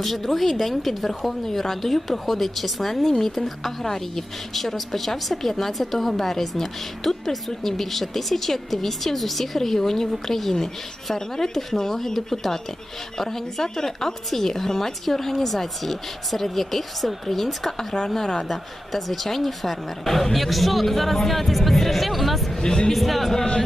Вже другий день під Верховною Радою проходить численний мітинг аграріїв, що розпочався 15 березня. Тут присутні більше тисячі активістів з усіх регіонів України, фермери, технологи, депутати. Організатори акції громадські організації, серед яких Всеукраїнська аграрна рада та звичайні фермери. Якщо зараз зняти спецрежим, у нас після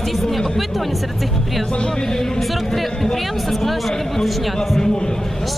здійснення опитування серед цих підприємств було 43 підприємства сказали, що вони будуть зчинятися.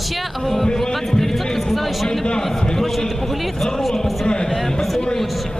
Ще е, 23% сказали, що вони будуть скорочувати поголів'я та скорочувати е, посівні площі.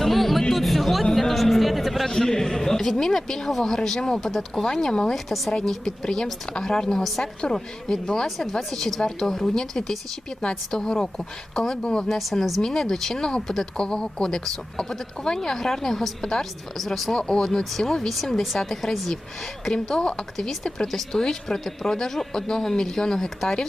Тому ми тут сьогодні для того, щоб стояти цей проект закону. Відміна пільгового режиму оподаткування малих та середніх підприємств аграрного сектору відбулася 24 грудня 2015 року, коли було внесено зміни до чинного податкового кодексу. Оподаткування аграрних господарств зросло у 1,8 разів. Крім того, активісти протестують проти продажу 1 мільйону гектарів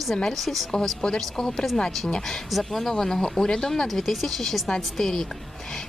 земель сільськогосподарського призначення, запланованого урядом на 2016 рік.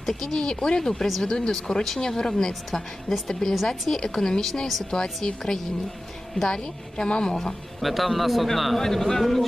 Такі дії уряду призведуть до скорочення виробництва, дестабілізації економічної ситуації в країні. Далі пряма мова. Мета в нас одна,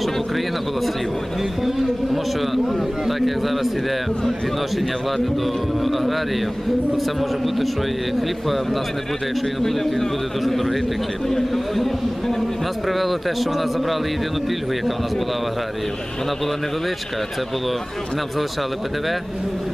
щоб Україна була слівою. Тому що так як зараз йде відношення влади до аграріїв, то все може бути, що і хліб в нас не буде, якщо він буде, то він буде дуже дорогий той хліб. Нас привело те, що в нас забрали єдину пільгу, яка в нас була в аграріїв. Вона була невеличка, це було нам залишали ПДВ,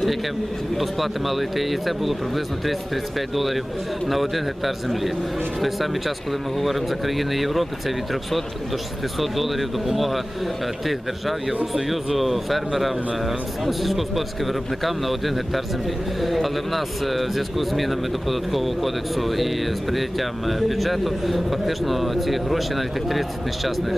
яке до сплати мало йти, і це було приблизно 30-35 доларів на один гектар землі. В той самий час, коли ми говоримо за країни Європи, це від 300 до 600 доларів допомога е, тих держав Євросоюзу фермерам, е, сільськогосподарським виробникам на один гектар землі. Але в нас е, в зв'язку з змінами до податкового кодексу і з прийняттям е, бюджету, фактично ці гроші, навіть тих 30 нещасних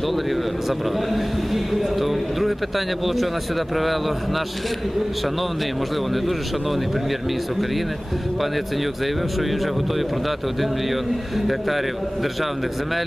доларів, забрали. То друге питання було, що нас сюди привело. Наш шановний, можливо, не дуже шановний прем'єр-міністр України, пан Яценюк заявив, що він вже готовий продати 1 мільйон гектарів державних земель.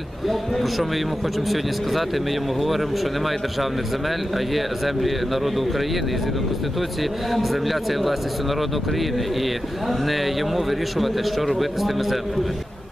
Про що ми йому хочемо сьогодні сказати? Ми йому говоримо, що немає державних земель, а є землі народу України. І згідно Конституції, земля це є власністю народу України, і не йому вирішувати, що робити з тими землями.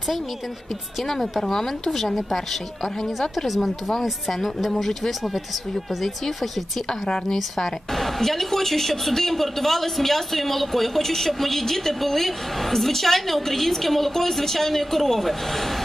Цей мітинг під стінами парламенту вже не перший. Організатори змонтували сцену, де можуть висловити свою позицію фахівці аграрної сфери. Я не хочу, щоб сюди імпортувалось м'ясо і молоко. Я хочу, щоб мої діти пили звичайне українське молоко із звичайної корови.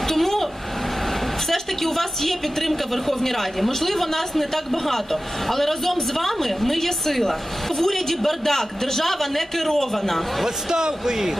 Тому все ж таки у вас є підтримка в Верховній Раді. Можливо, нас не так багато, але разом з вами ми є сила. В уряді бардак, держава не керована. В Відставку їх!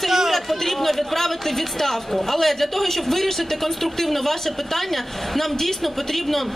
Цей уряд потрібно відправити відставку. Але для того, щоб вирішити конструктивно ваше питання, нам дійсно потрібно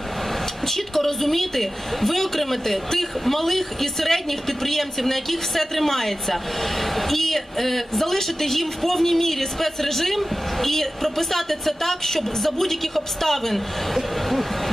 чітко розуміти, виокремити тих малих і середніх підприємців, на яких все тримається, і е, залишити їм в повній мірі спецрежим і прописати це так, щоб за будь-яких обставин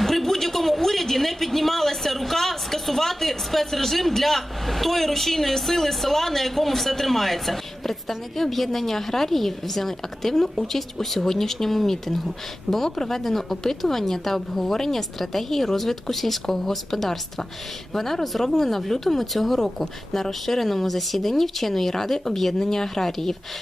при будь-якому уряді не піднімалася рука скасувати спецрежим для тої рушійної сили села, на якому все тримається. Представники об'єднання аграріїв взяли активну участь у сьогоднішньому мітингу. Було проведено опитування та обговорення стратегії розвитку сільського господарства. Вона розроблена в лютому цього року на розширеному засіданні вченої ради об'єднання аграріїв.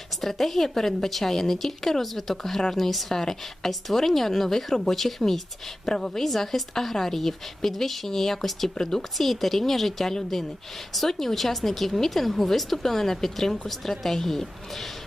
Стратегія передбачає не тільки розвиток аграрної сфери, а й створення нових робочих місць, правовий захист аграріїв, підвищення якості продукції та рівня життя людини. Сотні учасників мітингу виступили на підтримку стратегії.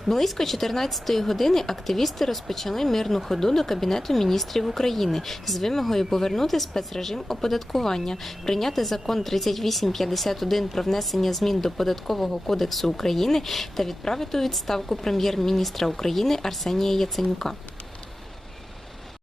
Близько 14-ї години активісти розпочали мирну ходу до Кабінету міністрів України з вимогою повернути спецрежим оподаткування, прийняти закон 3851 про внесення змін до податкового кодексу України та відправити у відставку прем'єр-міністра України Арсенія Яценюка.